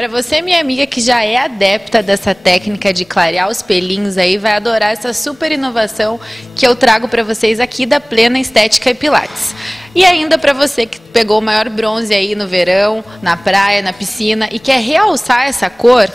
Para você, minha amiga, que já é adepta dessa técnica de clarear os pelinhos aí, vai adorar essa super inovação que eu trago para vocês aqui da Plena Estética e Pilates. E ainda para você que pegou o maior bronze aí no verão, na praia, na piscina e quer realçar essa cor,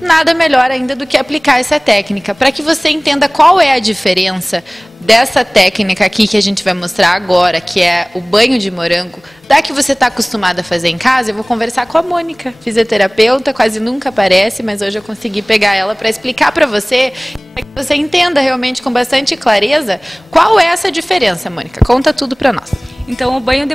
nada melhor ainda do que aplicar essa técnica, para que você entenda qual é a diferença dessa técnica aqui que a gente vai mostrar agora, que é o banho de morango, da que você está acostumada a fazer em casa, eu vou conversar com a Mônica, fisioterapeuta, quase nunca aparece, mas hoje eu consegui pegar ela para explicar para você, para que você entenda realmente com bastante clareza qual é essa diferença, Mônica. Conta tudo para nós. Então, o banho de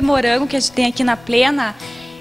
morango que a gente tem aqui na Plena,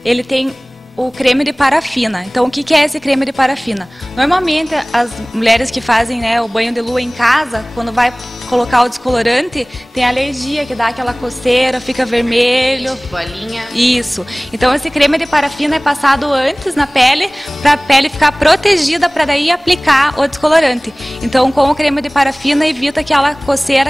ele tem o creme de parafina. Então, o que é esse creme de parafina? Normalmente, as mulheres que fazem né, o banho de lua em casa, quando vai colocar o descolorante, tem alergia, que dá aquela coceira, fica vermelho. Bolinha. Isso. Então, esse creme de parafina é passado antes na pele, para a pele ficar protegida, para daí aplicar o descolorante. Então, com o creme de parafina, evita aquela coceira,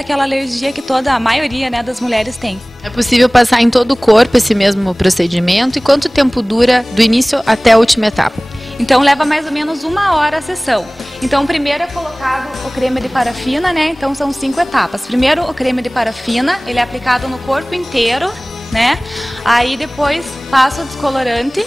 aquela alergia que toda a maioria né, das mulheres tem. É possível passar em todo o corpo esse mesmo procedimento? E quanto tempo dura do início até a última etapa? Então leva mais ou menos uma hora a sessão. Então primeiro é colocado o creme de parafina, né? Então são cinco etapas. Primeiro o creme de parafina, ele é aplicado no corpo inteiro, né? Aí depois passa o descolorante,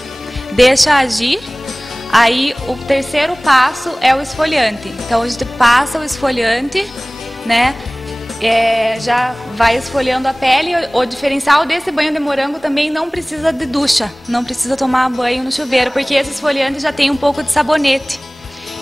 deixa agir. Aí o terceiro passo é o esfoliante. Então a gente passa o esfoliante, né? É, já vai esfoliando a pele. O diferencial desse banho de morango também não precisa de ducha, não precisa tomar banho no chuveiro, porque esse esfoliante já tem um pouco de sabonete.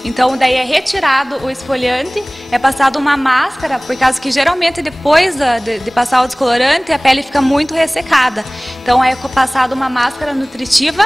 Então, daí é retirado o esfoliante, é passado uma máscara, por causa que geralmente depois de, de, passar o descolorante, a pele fica muito ressecada. Então, é passado uma máscara nutritiva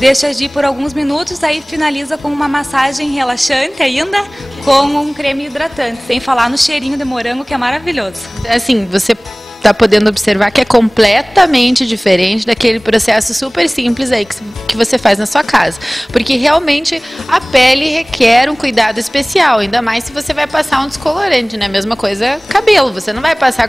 deixa agir por alguns minutos, aí finaliza com uma massagem relaxante ainda, com um creme hidratante, sem falar no cheirinho de morango que é maravilhoso. Assim, você está podendo observar que é completamente diferente daquele processo super simples aí que, que você faz na sua casa. Porque realmente a pele requer um cuidado especial, ainda mais se você vai passar um descolorante, né? Mesma coisa cabelo, você não vai passar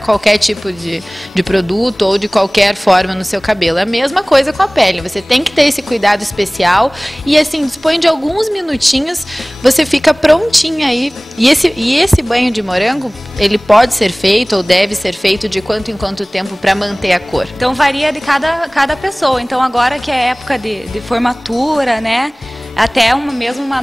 qualquer tipo de, de produto ou de qualquer forma no seu cabelo. É a mesma coisa com a pele, você tem que ter esse cuidado especial e assim, dispõe de alguns minutinhos, você fica prontinha aí. E esse, e esse banho de morango, ele pode ser feito ou deve ser feito de quanto em quanto tempo para manter a cor? Então varia de cada, cada pessoa. Então agora que é época de, de formatura, né? Até uma, mesmo uma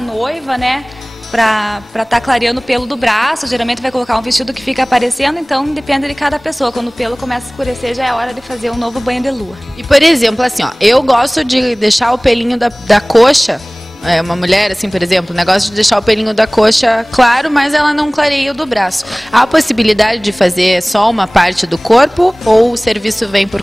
noiva, né? para estar tá clareando o pelo do braço. Geralmente vai colocar um vestido que fica aparecendo, então depende de cada pessoa. Quando o pelo começa a escurecer, já é hora de fazer um novo banho de lua. E por exemplo, assim, ó, eu gosto de deixar o pelinho da, da coxa é, uma mulher, assim, por exemplo, o negócio de deixar o pelinho da coxa claro, mas ela não clareia o do braço. Há a possibilidade de fazer só uma parte do corpo ou o serviço vem por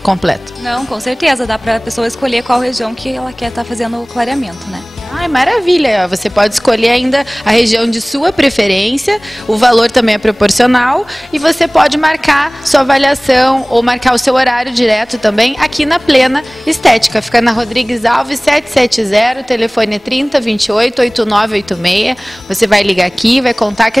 completo? Não, com certeza. Dá para a pessoa escolher qual região que ela quer estar tá fazendo o clareamento, né? Maravilha! Você pode escolher ainda a região de sua preferência, o valor também é proporcional e você pode marcar sua avaliação ou marcar o seu horário direto também aqui na Plena Estética. Fica na Rodrigues Alves 770, telefone 30 28 8986. Você vai ligar aqui, vai contar que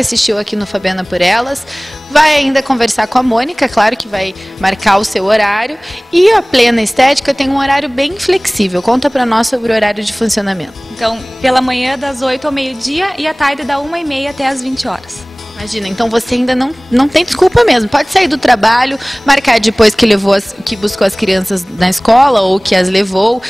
assistiu aqui no Fabiana por Elas, vai ainda conversar com a Mônica, claro que vai marcar o seu horário. E a Plena Estética tem um horário bem flexível. Conta para nós sobre o horário de funcionamento. Então, pela manhã das 8 ao meio-dia e à tarde da 1 e meia até as 20 horas. Imagina, então você ainda não, não tem desculpa mesmo. Pode sair do trabalho, marcar depois que levou as, que buscou as crianças na escola ou que as levou.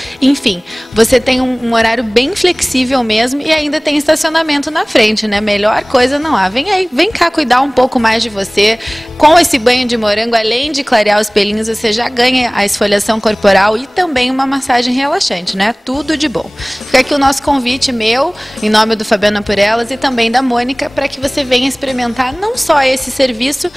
Enfim, você tem um, um, horário bem flexível mesmo e ainda tem estacionamento na frente, né? Melhor coisa não há. Vem aí, vem cá cuidar um pouco mais de você. Com esse banho de morango, além de clarear os pelinhos, você já ganha a esfoliação corporal e também uma massagem relaxante, né? Tudo de bom. Fica aqui o nosso convite meu, em nome do Fabiana Por Elas e também da Mônica, para que você venha experimentar experimentar não só esse serviço,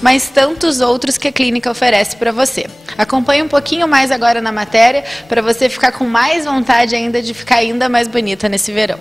mas tantos outros que a clínica oferece para você. Acompanhe um pouquinho mais agora na matéria para você ficar com mais vontade ainda de ficar ainda mais bonita nesse verão.